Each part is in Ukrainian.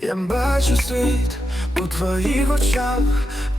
Я бачу світ у твоїх очах,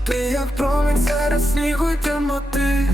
ти як промінь серед снігу й темноти.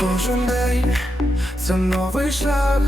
Кожен день це новий шлях,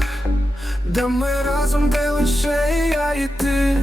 де ми разом, де лише я і ти.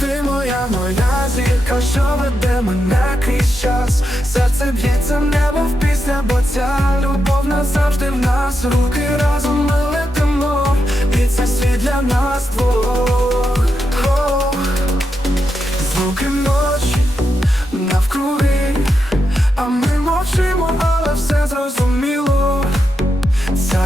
Ти моя, моя зірка, що веде мене крізь час. Серце б'ється в небо в пісня, бо ця любов назавжди в нас. Руки разом ми летимо, і це світ для нас двох.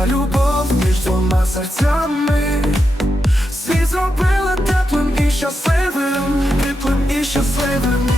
Любов між двома серцями Світ зробила теплим і щасливим, теплим і щасливим.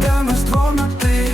Де ми здвома ти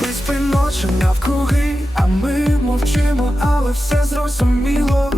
Виспи ночі навкруги, а ми мовчимо, але все зрозуміло.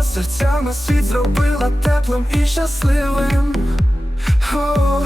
Між серцями світ зробила теплим і щасливим. О,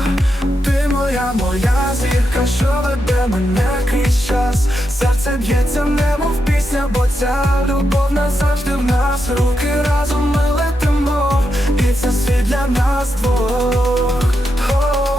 ти моя, моя зірка, що веде мене крізь час. Серце б'ється в небо в пісня, бо ця любов назавжди в нас. Руки разом ми летимо, і це світ для нас двох. О,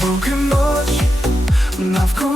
Звуки ночі навкруги,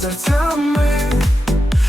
серцями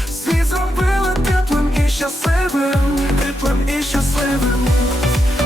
Світ зробила теплим і щасливим, теплим і щасливим.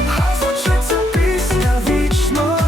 Хай звучить пісня вічно,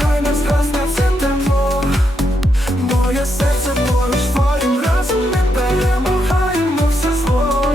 хай не згасне тепло. Моє серце поруч твоїм разом ми перемагаємо все зло.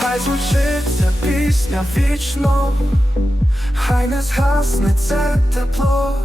Хай звучить пісня вічно, хай не згасне це тепло.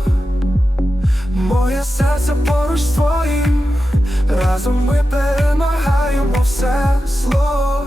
Моє серце поруч з твоїм, разом ми перемагаємо все зло.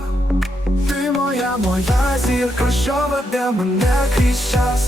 Ти моя, моя зірка, що веде мене крізь час.